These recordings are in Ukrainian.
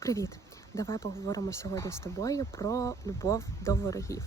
Привіт! Давай поговоримо сьогодні з тобою про любов до ворогів.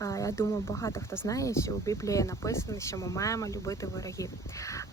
Я думаю, багато хто знає, що у Біблії написано, що ми маємо любити ворогів.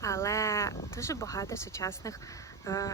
Але дуже багато сучасних е,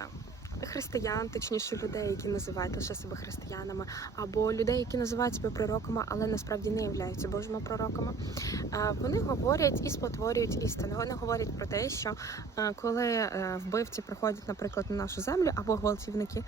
християн, точніше людей, які називають лише себе християнами, або людей, які називають себе пророками, але насправді не являються Божими пророками. е, Вони говорять і спотворюють істину. Вони говорять про те, що е, коли е, вбивці приходять, наприклад, на нашу землю або гвалтівники,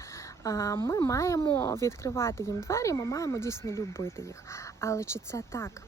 ми маємо відкривати їм двері, ми маємо дійсно любити їх. Але чи це так?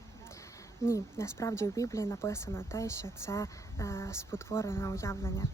Ні, насправді у Біблії написано те, що це е, спотворене уявлення,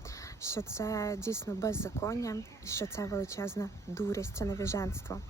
що це дійсно беззаконня, що це величезна дурість, це невіженство,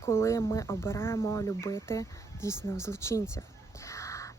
коли ми обираємо любити дійсно злочинців.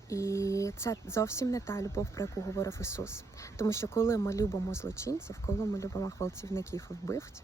І це зовсім не та любов, про яку говорив Ісус. Тому що коли ми любимо злочинців, коли ми любимо гвалтівників і вбивць,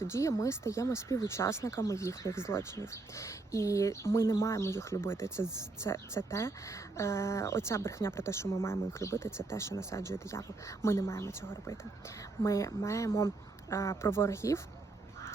тоді ми стаємо співучасниками їхніх злочинів. І ми не маємо їх любити. Це це, це те, е, оця брехня про те, що ми маємо їх любити, це те, що насаджує диявол. Ми не маємо цього робити. Ми маємо е, про ворогів.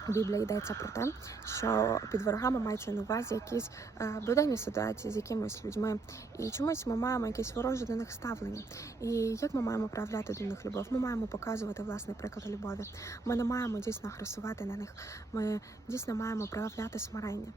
У Біблії йдеться про те, що під ворогами мається на увазі якісь е, буденні ситуації з якимись людьми, і чомусь ми маємо якесь вороже до них ставлення. І як ми маємо проявляти до них любов? Ми маємо показувати власний приклад любові. Ми не маємо дійсно агресувати на них. Ми дійсно маємо проявляти смирення.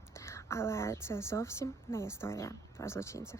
Але це зовсім не історія про злочинців.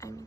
Амінь.